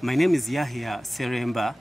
My name is Yahya Sseremba.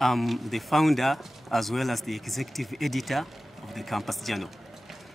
I'm the founder as well as the executive editor of the Campus Journal.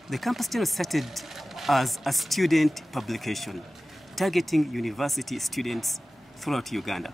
The Campus Journal started as a student publication targeting university students throughout Uganda.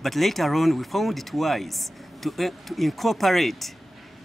But later on, we found it wise to, uh, to incorporate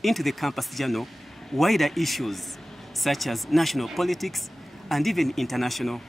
into the Campus Journal wider issues such as national politics and even international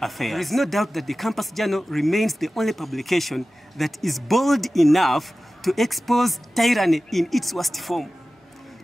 affairs. There is no doubt that the Campus Journal remains the only publication that is bold enough to expose tyranny in its worst form,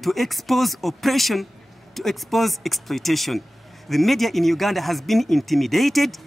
to expose oppression, to expose exploitation. The media in Uganda has been intimidated.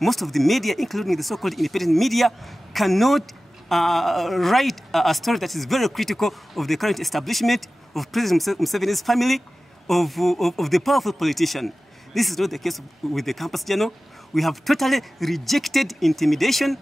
Most of the media, including the so-called independent media, cannot uh, write a, story that is very critical of the current establishment, of President Museveni's family, of, of, of the powerful politician. This is not the case with the Campus Journal. We have totally rejected intimidation.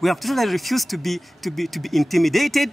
We have totally refused to be, to be, to be intimidated.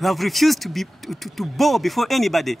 We have refused to, be, to, to, bow before anybody.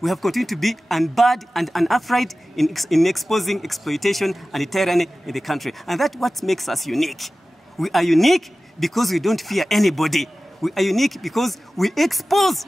We have continued to be unbarred and unafraid in, in exposing exploitation and tyranny in the country. And that's what makes us unique. We are unique because we don't fear anybody. We are unique because we expose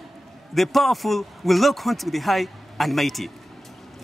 the powerful, we look with the high and mighty.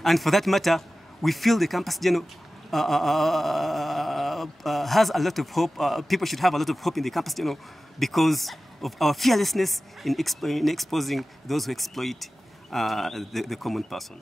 And for that matter, we feel the campus journal uh, uh, uh, has a lot of hope. people should have a lot of hope in the campus journal because of our fearlessness in, expo in exposing those who exploit the, the, common person.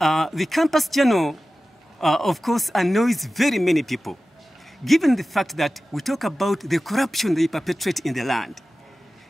the campus journal, of course, annoys very many people, given the fact that we talk about the corruption they perpetrate in the land,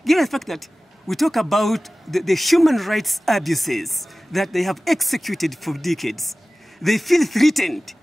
given the fact that we talk about the, the human rights abuses that they have executed for decades. They feel threatened.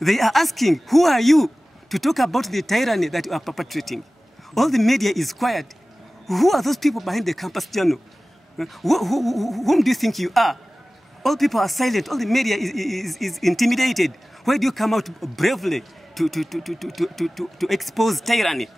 They are asking, who are you to talk about the tyranny that you are perpetrating? All the media is quiet. Who are those people behind the campus journal? Who, who, who, whom do you think you are? All people are silent. All the media is, is, is intimidated. Why do you come out bravely to, to, to, to, to, to, to, to expose tyranny?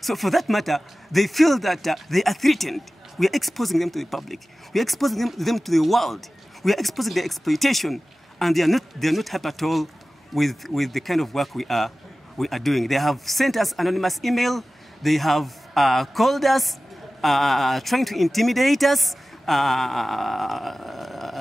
So for that matter, they feel that uh, they are threatened. We are exposing them to the public. We are exposing them, them to the world. We are exposing their exploitation. And they are not, they are not happy at all with, with the kind of work we are, we are doing. They have sent us anonymous email. They have uh, called us, uh, trying to intimidate us, uh,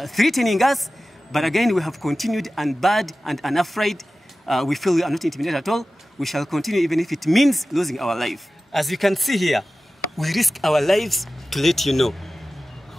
threatening us. But again, we have continued and unbarred and unafraid. Uh, we feel we are not intimidated at all. We shall continue even if it means losing our life. As you can see here, we risk our lives to let you know.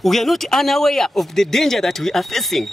We are not unaware of the danger that we are facing.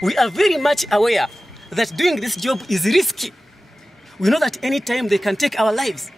We are very much aware that doing this job is risky. We know that anytime they can take our lives.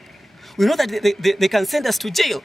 We know that they, they, they can send us to jail.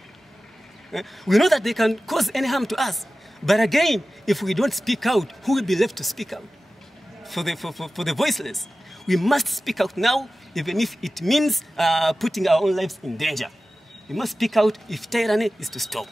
Eh? We know that they can cause any harm to us. But again, if we don't speak out, who will be left to speak out? For the, for, for, for the voiceless. We must speak out now even if it means uh, putting our own lives in danger. We must speak out if tyranny is to stop.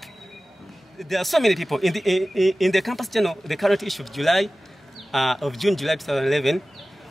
There are so many people. In the, in, in the campus journal, the current issue of July, uh, of June, July 2011,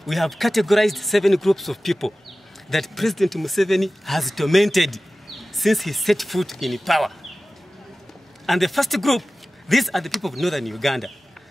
we have categorized seven groups of people that President Museveni has tormented since he set foot in power. And the first group, these are the people of northern Uganda.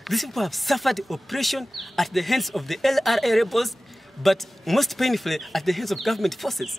These people have suffered oppression at the hands of the LRA rebels but most painfully at the hands of government forces.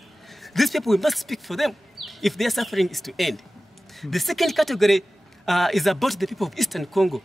These people, we must speak for them if their suffering is to end. The second category uh, is about the people of Eastern Congo.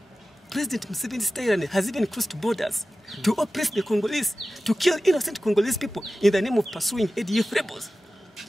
President Museveni's tyranny has even crossed borders to oppress the Congolese, to kill innocent Congolese people in the name of pursuing ADF rebels.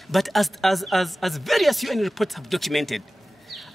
But as, as, as, as various UN reports have documented,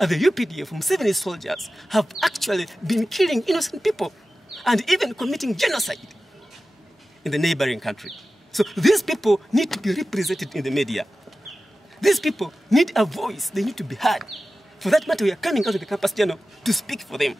the UPDF, Museveni's soldiers, have actually been killing innocent people and even committing genocide in the neighboring country. So these people need to be represented in the media. These people need a voice, they need to be heard. For that matter, we are coming out of the campus journal to speak for them.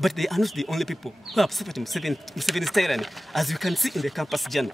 But they are not the only people who have suffered Museveni's tyranny, as you can see in the campus journal.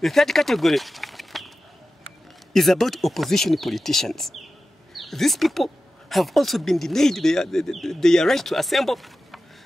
The third category is about opposition politicians. These people have also been denied their, their, their right to assemble,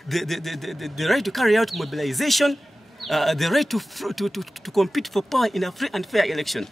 the, the, the, the, right to carry out mobilization, uh, the right to, to, to, to compete for power in a free and fair election.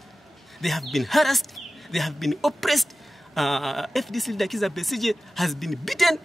They have been harassed, they have been oppressed. Uh, FDC leader Kizza Besigye has been beaten,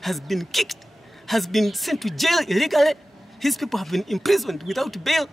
has been kicked, has been sent to jail illegally. His people have been imprisoned without bail.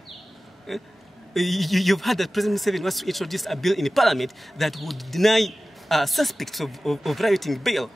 Uh, you, you've heard that President Museveni wants to introduce a bill in Parliament that would deny uh, suspects of, of, of rioting bail.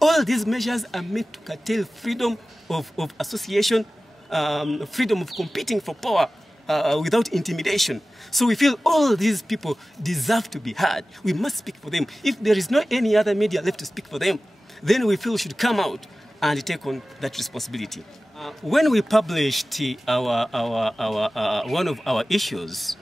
All these measures are meant to curtail freedom of, of association, um, freedom of competing for power uh, without intimidation. So we feel all these people deserve to be heard. We must speak for them. If there is no any other media left to speak for them, then we feel should come out and take on that responsibility. Uh, when we published our, our, our, uh, one of our issues,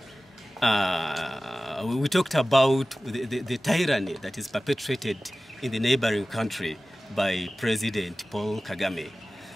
uh, we, talked about the, the, the tyranny that is perpetrated in the neighboring country by President Paul Kagame.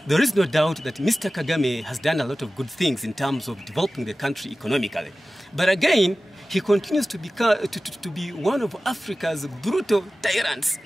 There is no doubt that Mr. Kagame has done a lot of good things in terms of developing the country economically. But again, he continues to be, to, to, to be one of Africa's brutal tyrants,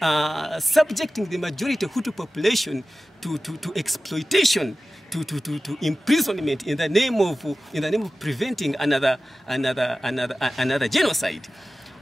uh, subjecting the majority Hutu population to, to, to exploitation, to, to, to, to imprisonment in the name of in the name of preventing another another another another genocide.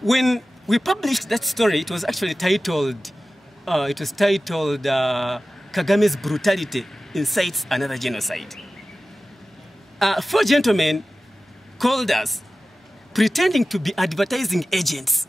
When we published that story, it was actually titled uh, it was titled uh, Kagame's brutality incites another genocide. Uh, four gentlemen called us pretending to be advertising agents.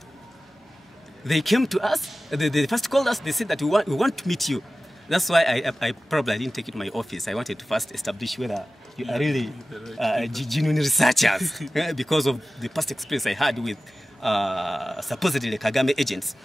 They came to us, they, they first called us, they said that we want, we want to meet you. That's why I, I, probably didn't take it to my office. I wanted to first establish whether you are really uh, genuine researchers because of the past experience I had with uh, supposedly Kagame agents.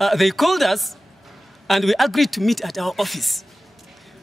Uh, they called us and we agreed to meet at our office.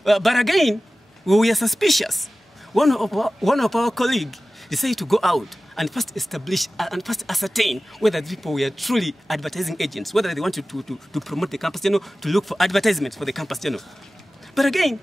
Uh, but again, we were suspicious. One of our, one of our colleagues decided to go out and first establish uh, and first ascertain whether the people were truly advertising agents, whether they wanted to, to, to promote the campus journal, to look for advertisements for the campus journal. But again,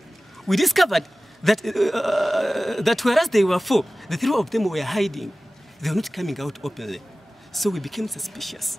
we discovered that, uh, that whereas they were four, the three of them were hiding. They were not coming out openly. So we became suspicious.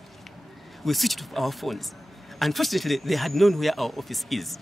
We switched off our phones. Unfortunately, they had known where our office is.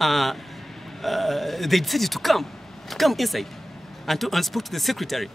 Uh, uh, they decided to come, come inside, and, to, and spoke to the secretary,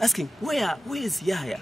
asking, where, where is Yahya?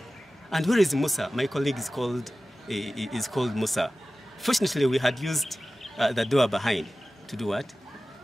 And where is Musa? My colleague is called, is called Musa. Fortunately, we had used uh, the door behind to do what?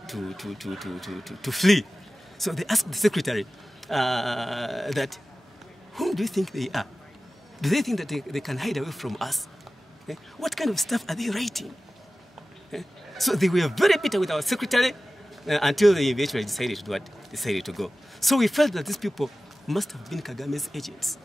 To, to, to, to, to, to, to flee. So they asked the secretary uh, that, whom do you think they are? Do they think that they, they can hide away from us? Eh? What kind of stuff are they writing? Eh? So they were very bitter with our secretary uh, until they eventually decided to, what, decided to go. So we felt that these people must have been Kagame's agents.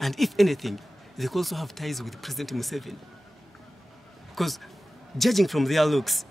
And if anything, they also have ties with President Museveni. Because judging from their looks,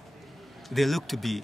they look to be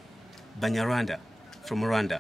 Banyarwanda from Rwanda.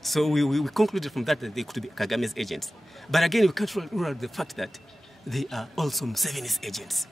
So we, we, we, concluded from that that they could be Kagame's agents. But again, we can't rule out the fact that they are also Museveni's agents.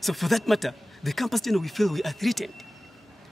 So for that matter, the campus journal, we feel we are threatened.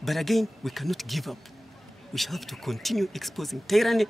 But again, we cannot give up. We shall have to continue exposing tyranny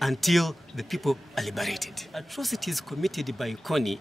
until the people are liberated. Atrocities committed by Kony,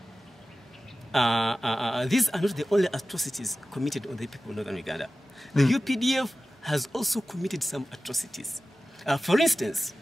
uh, uh, uh, these are not the only atrocities committed on the people of northern Uganda. The mm. UPDF has also committed some atrocities. Uh, for instance,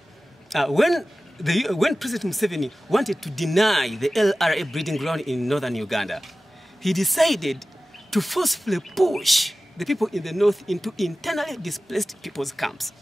uh, when the, when President Museveni wanted to deny the LRA breeding ground in northern Uganda, he decided to forcefully push the people in the north into internally displaced people's camps.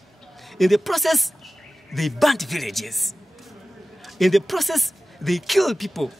In the process, they burnt villages. In the process, they killed people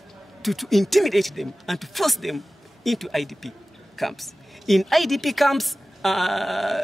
to, to intimidate them and to force them into IDP camps. In IDP camps, uh,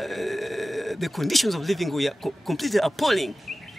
the conditions of living were co completely appalling.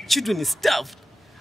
Children starved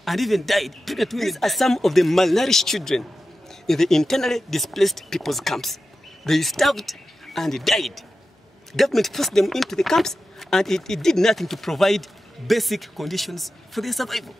and even died. These are some of the malnourished children in the internally displaced people's camps. They starved and died. Government forced them into the camps and it, it did nothing to provide basic conditions for their survival.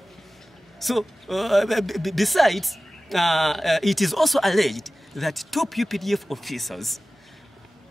So, uh, besides, uh, uh, it is also alleged that top UPDF officers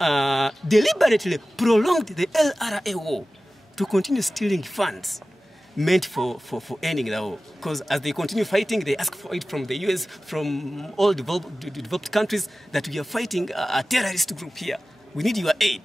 uh, deliberately prolonged the LRA war to continue stealing funds meant for, for, for ending the war. Because as they continue fighting, they ask for it from the US, from all developed, developed countries, that we are fighting a, a terrorist group here. We need your aid.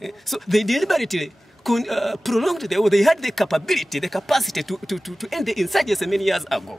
Eh, so they deliberately uh, prolonged the war. They had the capability, the capacity to, to, to, to end the insurgency many years ago.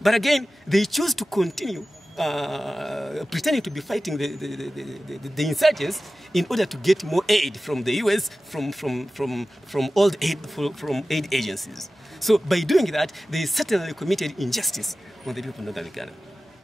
But again, they chose to continue uh, pretending to be fighting the, the, the, the, insurgents in order to get more aid from the US, from, from, from, from all aid, from aid agencies. So by doing that, they certainly committed injustice on the people of Northern Uganda.